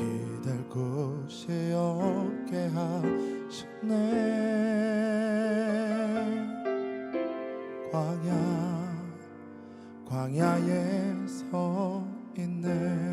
기댈 곳이 없게 하시네. 광야 광야에 서 있네.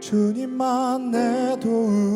주님만 내 도움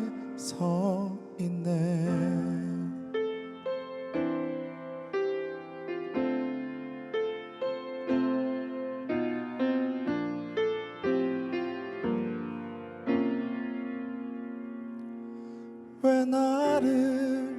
왜 나를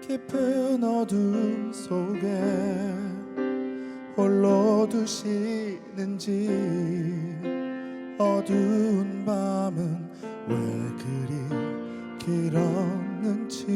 깊은 어둠 속에 홀로 두시는지 어두운 밤은 왜 그리 길었는지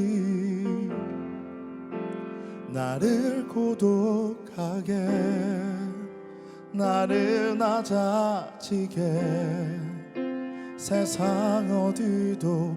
나를 고독하게 나를 낮아지게. 세상 어디도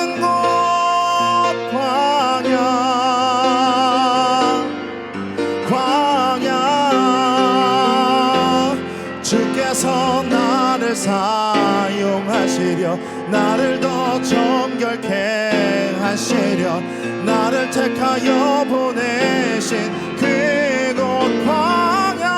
정결케 하시려 나를 택하여 보내신 그곳 광야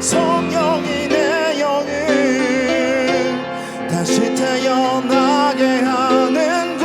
성령이 내 영을 다시 태어나게 하는 곳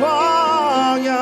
광야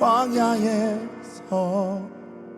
광야에 서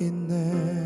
있네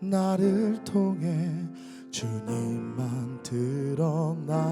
나를 통해 주님만 드러나시기를.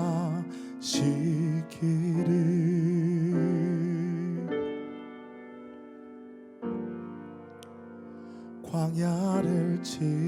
광야를 지나며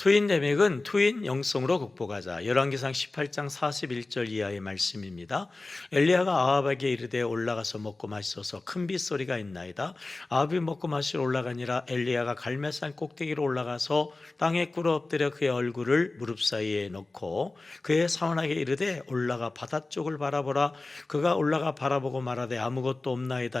투인 대맥은 투인 영성으로 극복하자. 열왕기상 18장 41절 이하의 말씀입니다. 엘리야가 아합에게 이르되 올라가서 먹고 마시소서 큰 빗소리가 있나이다. 아합이 먹고 마시러 올라가니라 엘리야가 갈매산 꼭대기로 올라가서 땅에 꿇어 엎드려 그의 얼굴을 무릎 사이에 넣고 그의 사원에게 이르되 올라가 바다 쪽을 바라보라. 그가 올라가 바라보고 말하되 아무것도 없나이다.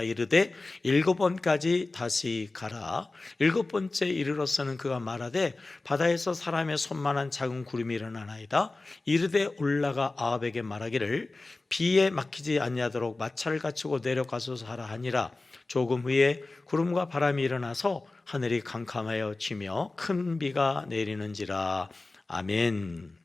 이르되 일곱 번까지 다시 가라. 일곱 번째 이르러서는 그가 말하되 바다에서 사람의 손만한 작은 구름이 일어나나이다. 이르되 올라가 아합에게 말하기를 비에 막히지 아니하도록 마차를 갖추고 내려가서 하라 하니라. 조금 후에 구름과 바람이 일어나서 하늘이 캄캄하여 지며 큰 비가 내리는지라. 아멘.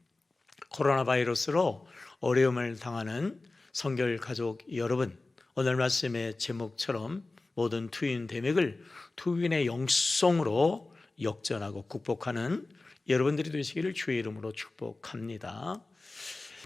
코로나 바이러스로 어려움을 당하는 성결 가족 여러분, 오늘 말씀의 제목처럼 모든 투인 대맥을 투인의 영성으로 역전하고 국복하는 여러분들이 되시기를 주의 이름으로 축복합니다.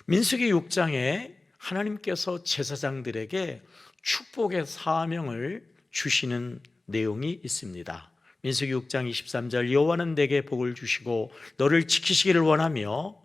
민수기 6장에 하나님께서 제사장들에게 축복의 사명을 주시는 내용이 있습니다. 민수기 6장 23절 여호와는 내게 복을 주시고 너를 지키시기를 원하며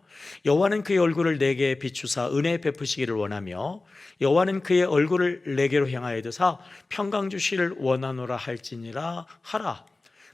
여호와는 그의 얼굴을 내게 비추사 은혜 베푸시기를 원하며 여호와는 그의 얼굴을 내게로 향하여 드사 평강 주시를 원하노라 할지니라 하라.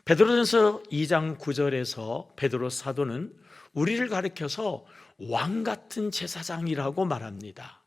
베드로전서 2장 9절에서 베드로 사도는 우리를 가리켜서 왕 같은 제사장이라고 말합니다.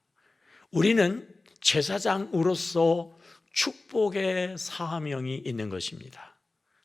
우리는 제사장으로서 축복의 사명이 있는 것입니다.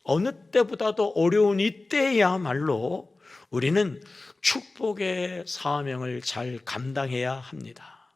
어느 때보다도 어려운 이때야말로 우리는 축복의 사명을 잘 감당해야 합니다.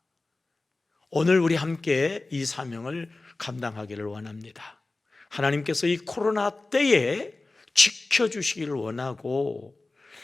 오늘 우리 함께 이 사명을 감당하기를 원합니다. 하나님께서 이 코로나 때에 지켜주시기를 원하고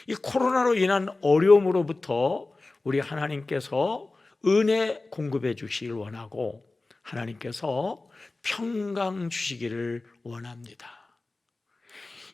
이 코로나로 인한 어려움으로부터 우리 하나님께서 은혜 공급해 주시기를 원하고 하나님께서 평강 주시기를 원합니다.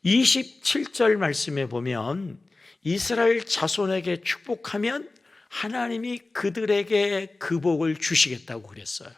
27절 말씀에 보면 이스라엘 자손에게 축복하면 하나님이 그들에게 그 복을 주시겠다고 그랬어요.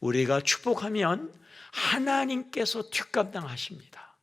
우리가 축복하면 하나님께서 뒷감당하십니다.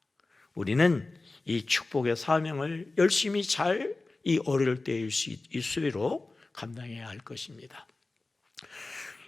우리는 이 축복의 사명을 열심히 잘 이 어려울 때일 수 있수록 감당해야 할 것입니다.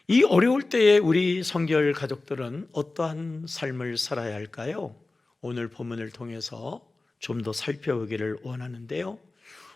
이 어려울 때에 우리 성결 가족들은 어떠한 삶을 살아야 할까요? 오늘 본문을 통해서 좀 더 살펴보기를 원하는데요.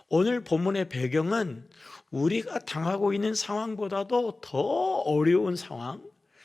오늘 본문의 배경은 우리가 당하고 있는 상황보다도 더 어려운 상황,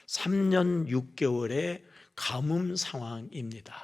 3년 6개월의 가뭄 상황입니다.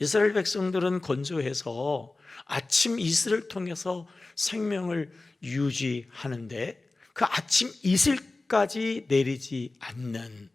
이스라엘 백성들은 건조해서 아침 이슬을 통해서 생명을 유지하는데 그 아침 이슬까지 내리지 않는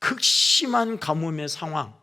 극심한 가뭄의 상황,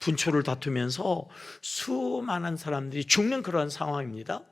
분초를 다투면서 수많은 사람들이 죽는 그런 상황입니다.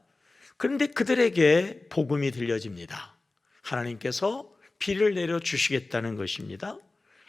그런데 그들에게 복음이 들려집니다. 하나님께서 비를 내려 주시겠다는 것입니다.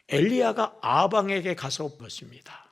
엘리야가 아방에게 가서 것입니다.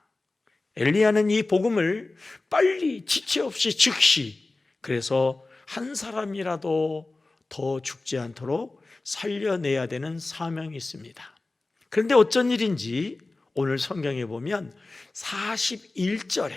엘리야는 이 복음을 빨리 지체 없이 즉시 그래서 한 사람이라도 더 죽지 않도록 살려내야 되는 사명이 있습니다. 그런데 어쩐 일인지 오늘 성경에 보면 41절에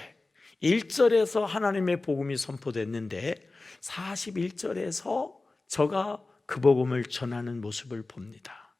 1절에서 하나님의 복음이 선포됐는데 41절에서 저가 그 복음을 전하는 모습을 봅니다.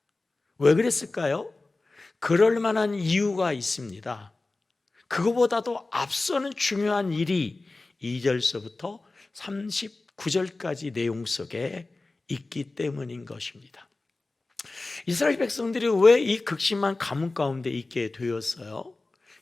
왜 그랬을까요? 그럴 만한 이유가 있습니다. 그거보다도 앞서는 중요한 일이 2절서부터 39절까지 내용 속에 있기 때문인 것입니다. 이스라엘 백성들이 왜 이 극심한 가뭄 가운데 있게 되었어요?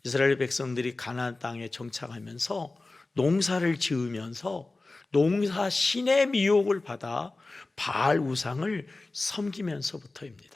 이스라엘 백성들이 가나안 땅에 정착하면서 농사를 지으면서 농사 신의 미혹을 받아 바알 우상을 섬기면서부터입니다.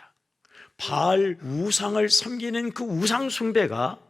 바알 우상을 섬기는 그 우상 숭배가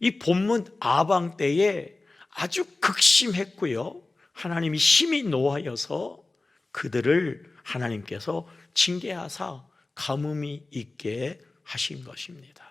이 본문 아방 때에 아주 극심했고요. 하나님이 심히 노하여서 그들을 하나님께서 징계하사 가뭄이 있게 하신 것입니다.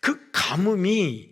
그 가뭄이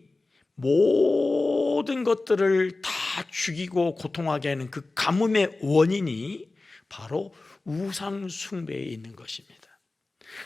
모든 것들을 다 죽이고 고통하게 하는 그 가뭄의 원인이 바로 우상 숭배에 있는 것입니다.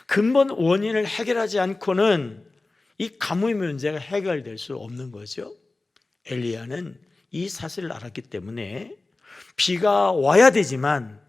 근본 원인을 해결하지 않고는 이 가뭄의 문제가 해결될 수 없는 거죠. 엘리야는 이 사실을 알았기 때문에 비가 와야 되지만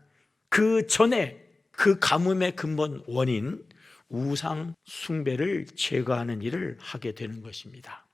그 전에 그 가뭄의 근본 원인 우상 숭배를 제거하는 일을 하게 되는 것입니다.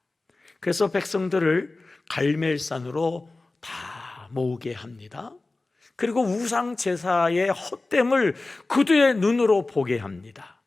그래서 백성들을 갈멜산으로 다 모으게 합니다. 그리고 우상 제사의 헛됨을 그들의 눈으로 보게 합니다.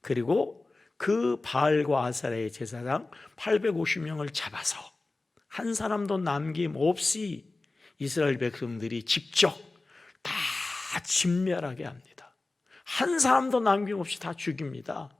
그리고 그 바알과 아사레의 제사장 850명을 잡아서 한 사람도 남김없이 이스라엘 백성들이 직접 다 진멸하게 합니다. 한 사람도 남김없이 다 죽입니다.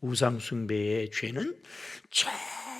우상 숭배의 죄는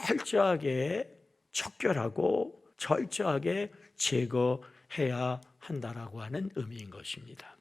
철저하게 척결하고 철저하게 제거해야 한다라고 하는 의미인 것입니다.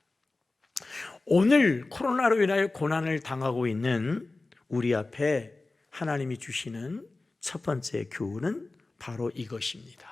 오늘 코로나로 인하여 고난을 당하고 있는 우리 앞에 하나님이 주시는 첫 번째 교훈은 바로 이것입니다.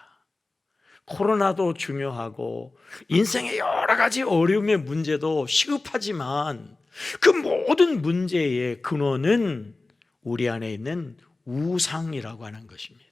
코로나도 중요하고 인생의 여러 가지 어려움의 문제도 시급하지만 그 모든 문제의 근원은 우리 안에 있는 우상이라고 하는 것입니다.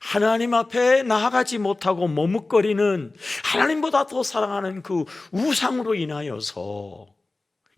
하나님 앞에 나아가지 못하고 머뭇거리는 하나님보다 더 사랑하는 그 우상으로 인하여서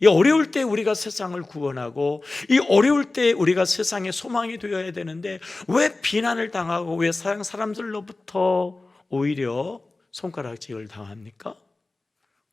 이 어려울 때 우리가 세상을 구원하고 이 어려울 때 우리가 세상의 소망이 되어야 되는데 왜 비난을 당하고 왜 사랑 사람들로부터 오히려 손가락질을 당합니까?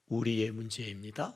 우리의 문제입니다.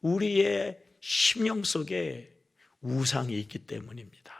우리의 심령 속에 우상이 있기 때문입니다.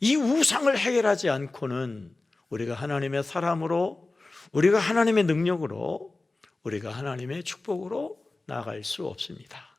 이 우상을 해결하지 않고는 우리가 하나님의 사람으로 우리가 하나님의 능력으로 우리가 하나님의 축복으로 나아갈 수 없습니다.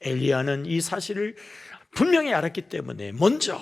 엘리야는 이 사실을 분명히 알았기 때문에 먼저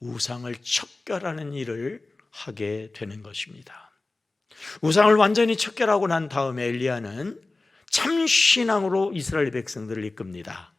우상을 척결하는 일을 하게 되는 것입니다. 우상을 완전히 척결하고 난 다음에 엘리야는 참 신앙으로 이스라엘 백성들을 이끕니다.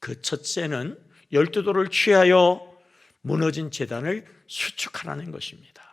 그 첫째는 열두 돌을 취하여 무너진 재단을 수축하라는 것입니다.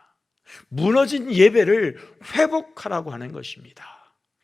무너진 예배를 회복하라고 하는 것입니다.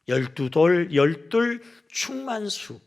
열두 돌, 열둘 충만수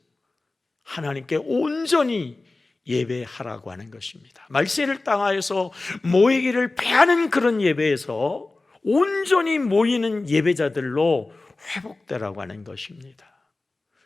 하나님께 온전히 예배하라고 하는 것입니다. 말세를 땅하여서 모이기를 패하는 그런 예배에서 온전히 모이는 예배자들로 회복되라고 하는 것입니다.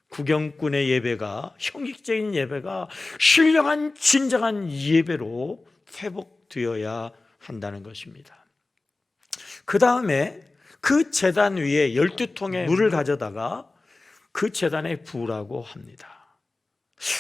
구경꾼의 예배가 형식적인 예배가 신령한 진정한 예배로 회복되어야 한다는 것입니다. 그 다음에 그 재단 위에 열두 통의 물을 가져다가 그 재단에 부으라고 합니다.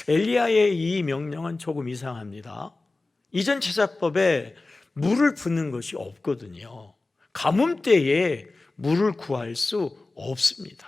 엘리야의 이 명령은 조금 이상합니다. 이전 제사법에 물을 붓는 것이 없거든요. 가뭄 때에 물을 구할 수 없습니다.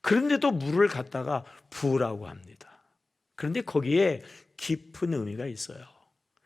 그런데도 물을 갖다가 부으라고 합니다. 그런데 거기에 깊은 의미가 있어요.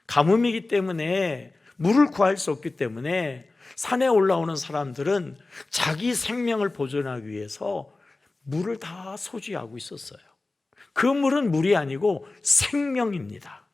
가뭄이기 때문에 물을 구할 수 없기 때문에 산에 올라오는 사람들은 자기 생명을 보존하기 위해서 물을 다 소지하고 있었어요. 그 물은 물이 아니고 생명입니다.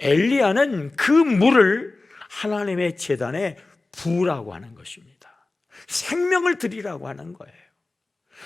엘리야는 그 물을 하나님의 재단에 부으라고 하는 것입니다. 생명을 드리라고 하는 거예요.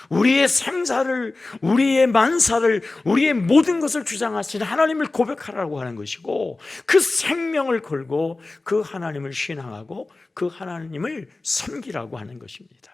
우리의 생사를, 우리의 만사를, 우리의 모든 것을 주장하시는 하나님을 고백하라고 하는 것이고 그 생명을 걸고 그 하나님을 신앙하고 그 하나님을 섬기라고 하는 것입니다.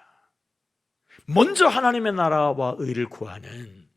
먼저 하나님의 나라와 의를 구하는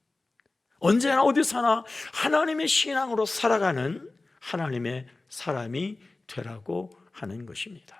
언제나 어디서나 하나님의 신앙으로 살아가는 하나님의 사람이 되라고 하는 것입니다.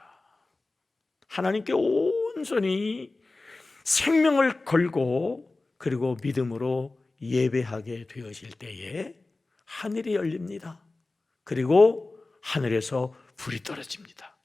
하나님께 온전히 생명을 걸고 그리고 믿음으로 예배하게 되어질 때에 하늘이 열립니다. 그리고 하늘에서 불이 떨어집니다.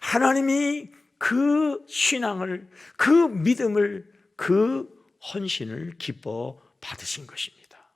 하나님이 그 신앙을, 그 믿음을, 그 헌신을 기뻐 받으신 것입니다.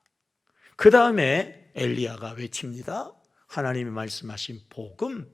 그 다음에 엘리야가 외칩니다. 하나님이 말씀하신 복음,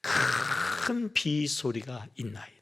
큰 비 소리가 있나이다.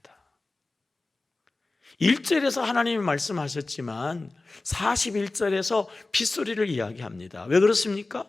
1절에서 하나님이 말씀하셨지만 41절에서 빗소리를 이야기합니다. 왜 그렇습니까?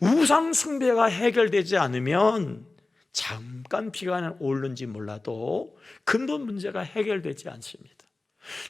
우상 숭배가 해결되지 않으면 잠깐 비가 오르는지 몰라도 근본 문제가 해결되지 않습니다.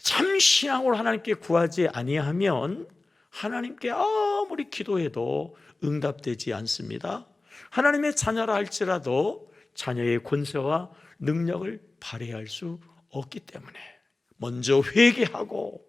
참 신앙으로 하나님께 구하지 아니하면 하나님께 아무리 기도해도 응답되지 않습니다. 하나님의 자녀라 할지라도 자녀의 권세와 능력을 발휘할 수 없기 때문에 먼저 회개하고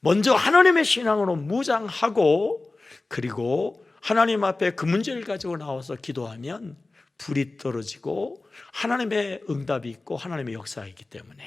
먼저 하나님의 신앙으로 무장하고 그리고 하나님 앞에 그 문제를 가지고 나와서 기도하면 불이 떨어지고 하나님의 응답이 있고 하나님의 역사가 있기 때문에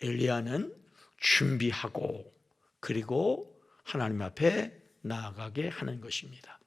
엘리야는 준비하고 그리고 하나님 앞에 나아가게 하는 것입니다.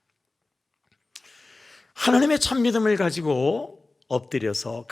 하나님의 참 믿음을 가지고 엎드려서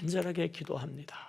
간절하게 기도합니다.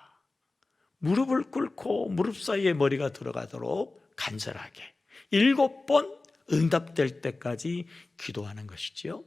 무릎을 꿇고 무릎 사이에 머리가 들어가도록 간절하게 일곱 번 응답될 때까지 기도하는 것이지요.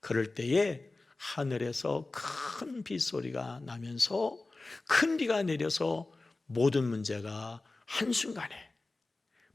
그럴 때에 하늘에서 큰 빗소리가 나면서 큰 비가 내려서 모든 문제가 한순간에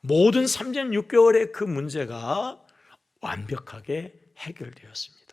모든 3년 6개월의 그 문제가 완벽하게 해결되었습니다.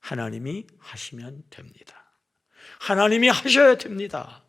하나님이 하시면 됩니다. 하나님이 하셔야 됩니다.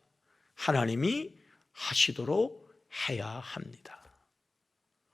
하나님이 하시도록 해야 합니다.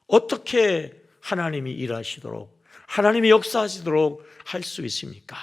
어떻게 하나님이 일하시도록 하나님이 역사하시도록 할 수 있습니까?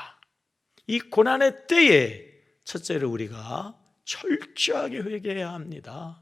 이 고난의 때에 첫째로 우리가 철저하게 회개해야 합니다.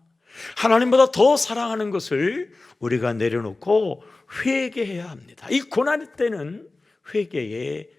하나님보다 더 사랑하는 것을 우리가 내려놓고 회개해야 합니다. 이 고난의 때는 회개의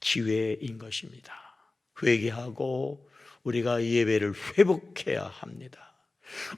기회인 것입니다. 회개하고 우리가 예배를 회복해야 합니다.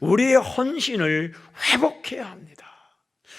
우리의 헌신을 회복해야 합니다.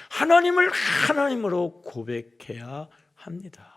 하나님을 하나님으로 고백해야 합니다.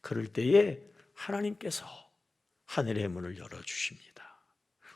그럴 때에 하나님께서 하늘의 문을 열어 주십니다.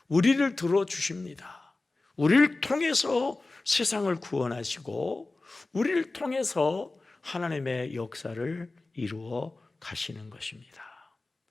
우리를 들어 주십니다. 우리를 통해서 세상을 구원하시고 우리를 통해서 하나님의 역사를 이루어 가시는 것입니다.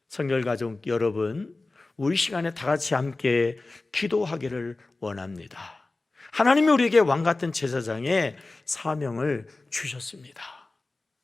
성결 가족 여러분, 우리 시간에 다 같이 함께 기도하기를 원합니다. 하나님이 우리에게 왕 같은 제사장의 사명을 주셨습니다.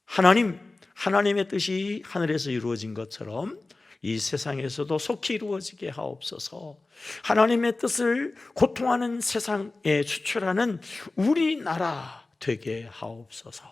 하나님, 하나님의 뜻이 하늘에서 이루어진 것처럼 이 세상에서도 속히 이루어지게 하옵소서. 하나님의 뜻을 고통하는 세상에 추출하는 우리나라 되게 하옵소서.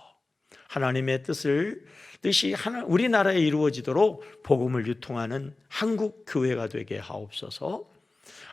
하나님의 뜻을 뜻이 우리나라에 이루어지도록 복음을 유통하는 한국 교회가 되게 하옵소서.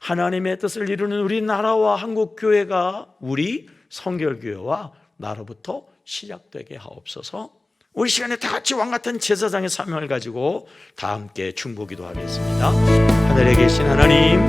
하나님의 뜻을 이루는 우리나라와 한국 교회가 우리 성결교회와 나로부터 시작되게 하옵소서. 우리 시간에 다 같이 왕 같은 제사장의 사명을 가지고 다 함께 중보기도 하겠습니다. 하늘에 계신 하나님,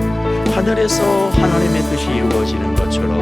하늘에서 하나님의 뜻이 이루어지는 것처럼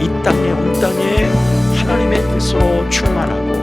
이 땅에 온 땅에 하나님의 뜻으로 충만하고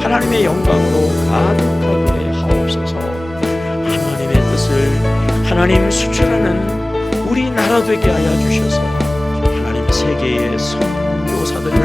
하나님의 영광으로 가득하게 하옵소서. 하나님의 뜻을 하나님 수출하는 우리나라 되게 하여 주셔서 하나님 세계의 선교사들을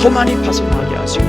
더 많이 파송하게 하시고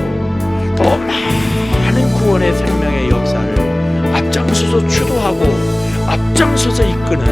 더 많은 구원의 생명의 역사를 앞장서서 주도하고 앞장서서 이끄는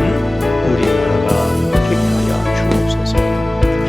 우리나라가 되게 하여 주옵소서.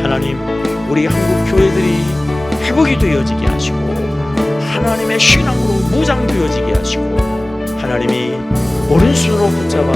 하나님, 우리 한국 교회들이 회복이 되어지게 하시고 하나님의 신앙으로 무장되어지게 하시고 하나님이 오른손으로 붙잡아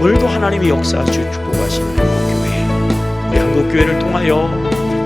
오늘도 하나님이 역사하시고 축복하시는 한국교회 우리 한국교회를 통하여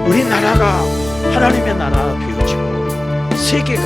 우리나라가 하나님의 나라 되어지고 세계가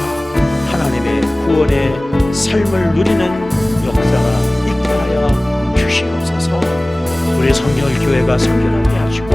하나님의 구원의 삶을 누리는 역사가 있게 하여 주시옵소서. 우리 성결교회가 성결하게 하시고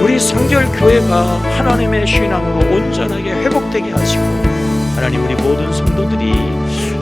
우리 성결교회가 하나님의 신앙으로 온전하게 회복되게 하시고 하나님 우리 모든 성도들이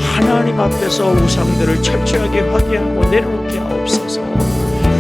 하나님 앞에서 우상들을 철저하게 화기하고 내려놓게 하옵소서.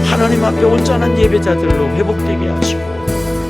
하나님 앞에 온전한 예배자들로 회복되게 하시고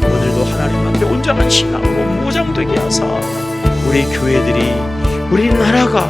오늘도 하나님 앞에 온전한 신앙으로 무장되게 하사 우리 교회들이 우리 나라가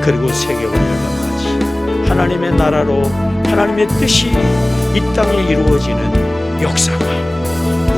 그리고 세계 원나라까지. 하나님의 나라로 하나님의 뜻이 이 땅에 이루어지는 역사가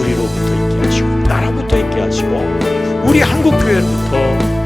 우리로부터 있게 하시고 나라부터 있게 하시고 우리 한국 교회로부터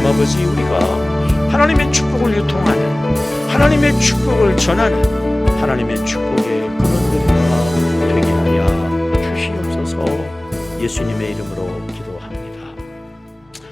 하나님 아버지 우리가 하나님의 축복을 유통하는 하나님의 축복을 전하는 하나님의 축복의 근원들과 되게 하여 주시옵소서. 예수님의 이름으로 기도합니다.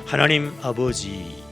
하나님 아버지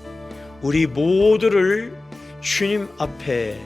우리 모두를 주님 앞에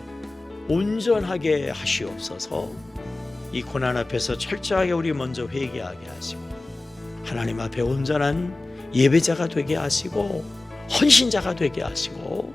온전하게 하시옵소서. 이 고난 앞에서 철저하게 우리 먼저 회개하게 하시고 하나님 앞에 온전한 예배자가 되게 하시고 헌신자가 되게 하시고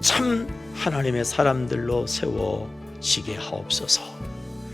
참 하나님의 사람들로 세워지게 하옵소서.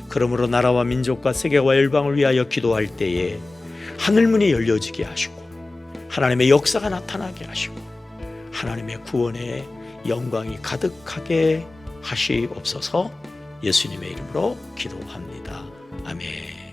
그러므로 나라와 민족과 세계와 열방을 위하여 기도할 때에 하늘 문이 열려지게 하시고 하나님의 역사가 나타나게 하시고 하나님의 구원의 영광이 가득하게 하시옵소서. 예수님의 이름으로 기도합니다. 아멘.